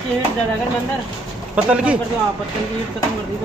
अगर पत्तल की? पत्तल की खत्म कर दी